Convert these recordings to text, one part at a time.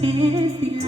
chance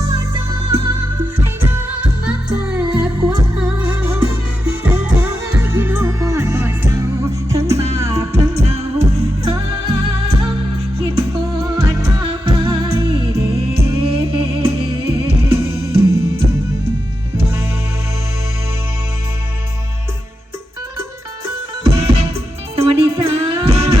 Lisa.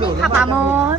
นี่ค่ะปาโมด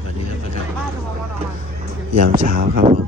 สวัสดีครับท่านยามเช้าครับผม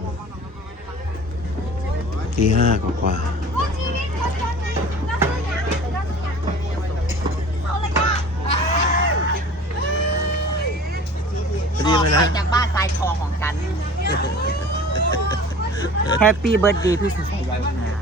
ตีห้ากว่ากว่าพอดีไหมนะจากบ้านทรายทองของฉันแฮปปี้เบิร์ดดีพี่สุชัยยายนา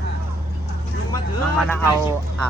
น้องมานะเอาอ่า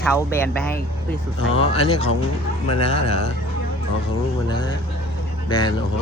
เช้าแบรนไปให้พี่สุดท้ายอ๋อ อันนี้ของมานะเหรอ อ๋อของลูกมานะ แบรนโอ้โห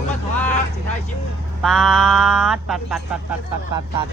ปาดปัดปัดปัดปัดปัดปัดปัด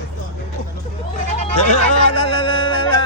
เออลาลาลาลาลา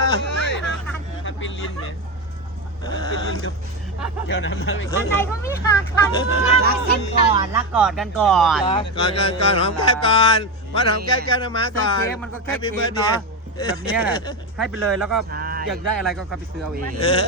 นป็นลินเนี่ยเป็นลินกับเกี่ยวน้ำมาไม่กินอะไรก็ไม่หักรักกันก่อนรักกอดกันก่อน ก่อนก่อนก่อนหอมแก้มก่อนมาหอมแก้มแก้มน้ำมาก่อนเค้กมันก็แค่เบิร์ดเนาะแบบนี้แหละให้ไปเลยแล้วก็ อยากได้อะไรก็ไปซื้อเอาเองเออ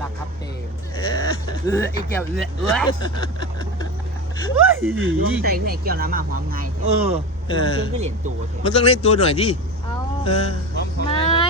รักครับเต็มเออเออไอ้เกี่ยวเออเออลุงใจไหนเกี่ยวน้ำมาหอมไงเออเออเชื่อก็เหรียญตัวเถอะมันต้องเล่นตัวหน่อยดิเอาเออไม่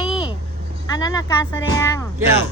อันนั้นอาการแสดงแก้ว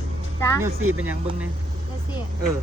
จ้ะนิวซีเป็นยังเบิ้งเนี่ยเดี๋ยวสิเออ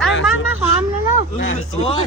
เอามามาหอมแล้วเร็วโอ้ย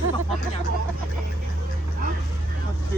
โอเ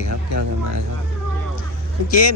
คครับแก้วน้ำม้าครับคุณกิน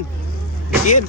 คุณกิน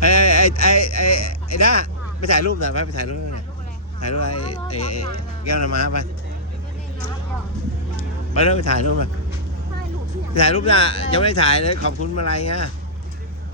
ไอ้ไอ้ไอ้ไอ้ไอ้ด้าไปถ่ายรูปหน่อยไปไปถ่ายรูปหน่อยถ่ายรูปไอ้ไอ้ไอ้แก้วน้ำม้าไปไปเริ่มไปถ่ายรูปหน่อยไปถ่ายรูปน่ะยังไม่ได้ถ่ายเลยขอบคุณมาอะไรเงี้ย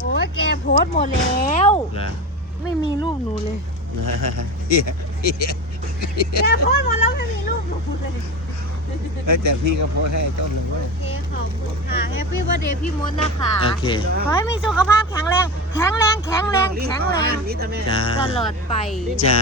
โอ้ยแกโพสต์หมดแล้วเหรอไม่มีรูปหนูเลยเหี้ยเหี้ยแกโพสต์หมดแล้ว ไม่มีรูปหนูเลย เอ้ยแต่พี่ก็โพสต์ให้ต้นหนึ่งเว้ย โอเคขอบคุณค่ะแฮปปี้วันเดย์พี่มดนะคะโอเค ขอให้มีสุขภาพแข็งแรง แข็งแรงแข็งแรงแข็งแรงจ้าตลอดไปจ้า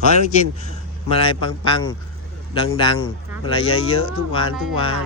ขอให้น้องจินมาลายปังๆดังๆมาลายเยอะๆทุกวันทุกวัน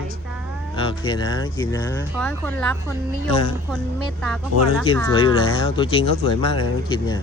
โอเคนะน้องจินนะขอให้คนรักคนนิยมเออคนเมตตาก็พโอ้อน้อแล้งวจินค่ะสวยอยู่แล้ว ตัวจริงเขาสวยมากเลยน้องจินเนี่ย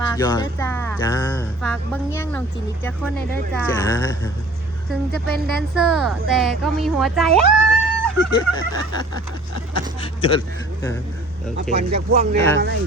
ฝากยอดด้วยจ้าจ้าฝากเบังแย่งน้องจินอีกจะคนในด้วยจ้าจ้า ถึงจะเป็นแดนเซอร์ แต่ก็มีหัวใจอ้าจนเออโอมาเค ปั่นจากพ่วงเนี่ยอะมาไล่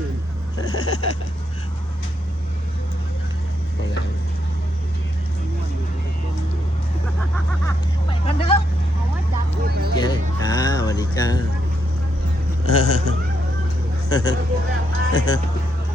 กันเด้อเอาว่าจัดโอเคจ้าสวัสดีจ้า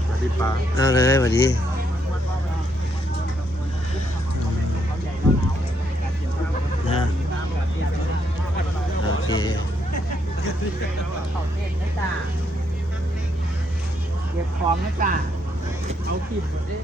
สวัสดีป้าเอาเลยสวัสดีนะโอเค เขาเต้นนะจ้าเก็บของนะจ้าเอาผิดหมดเลย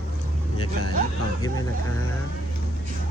บรรยากาศต่อคลิปนี้นะครับ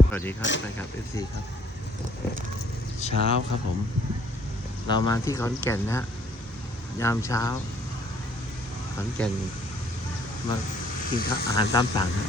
สวัสดีครับแฟนคลับ FC ครับ เช้าครับผม เรามาที่ขอนแก่นนะฮะยามเช้า ขอนแก่น มากินข้าวอาหารตามสั่งฮะ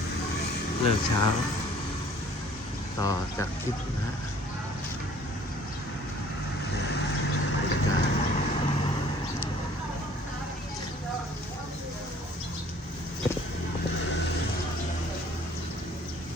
เลิกเช้า ต่อจากทริปนะฮะเนี่ยบรรยากาศ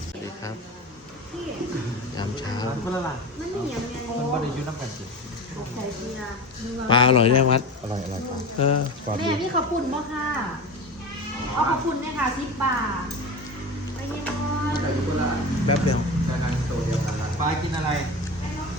สวัสดีครับ ยามเช้า คนละล่ะมันเหนียวไงมันว่าได้ยุ่น้ำกันสิใส่เบียร์ปลาอร่อยได้วัด อร่อยอร่อยป้าเออแม่พี่ขอบคุณบ่ค่ะเอาขอบคุณเนี่ยค่ะสิบบาทไปเย็นก่อนแป๊บเดียวป้ากินอะไร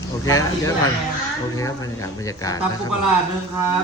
โอเคเดี๋ยวก่อนโอเคครับบรรยากาศบรรยากาศตับนะคกุรับปลาหนึ่งครับ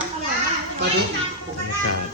ปลาดุกบรรยากาศ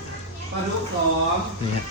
ปลาดุกสองนี่ฮะ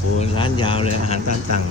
โอ้ร้านยาวเลยอาหารตามสั่ง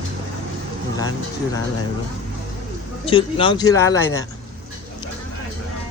นี่ร้านชื่อร้านอะไรไม่รู้ชื่อน้องชื่อร้านอะไรเนี่ย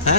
ฮะ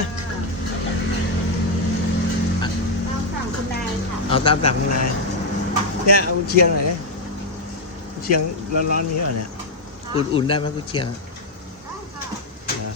ต้องสั่งคุณนายค่ะเอาตามสั่งข้างในเนี่ยเอากุนเชียงหน่อยนะกุนเชียงร้อนๆนี้เหรอเนี่ยอุ่นๆได้ไหมกุนเชียงนะ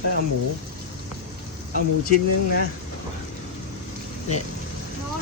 ถ้าเอาหมู เอาหมูชิ้นนึงนะเนี่ย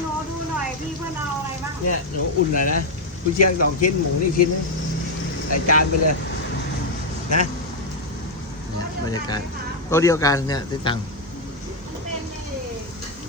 หมูนูหนูดูหน่อยพี่เพื่อนเอาอะไรบ้างเนี่ยหนูอุ่นหน่อยนะคุณเชียงสองชิ้นหมูนี่ชิ้นนึงใส่จานไปเลยนะเนี่ยบรรยากาศโต๊ะเดียวกันเนี่ยที่ตังเป็นเอ่อ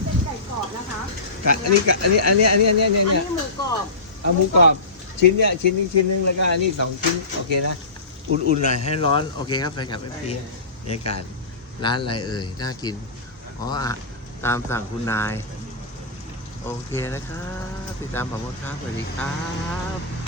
เป็นไก่กรอบนะคะกะอันนี้กะอันนี้อันนี้อันนี้อันนี้อันนี้อันเนี่นี้ยหมูกรอบเอาหมูกรอบชิ้นเนี้ยชิ้นนี้ชิ้นนึงแล้วก็อันนี้สองชิ้นโอเคนะอุ่นๆหน่อยให้ร้อนโอเคครับไปกับไปพีบรรยากาศร้านอะไรเอ่ยน่ากินอ๋ออะตามสั่งคุณนาย โอเคนะครับ ติดตามผมครับสวัสดีครับ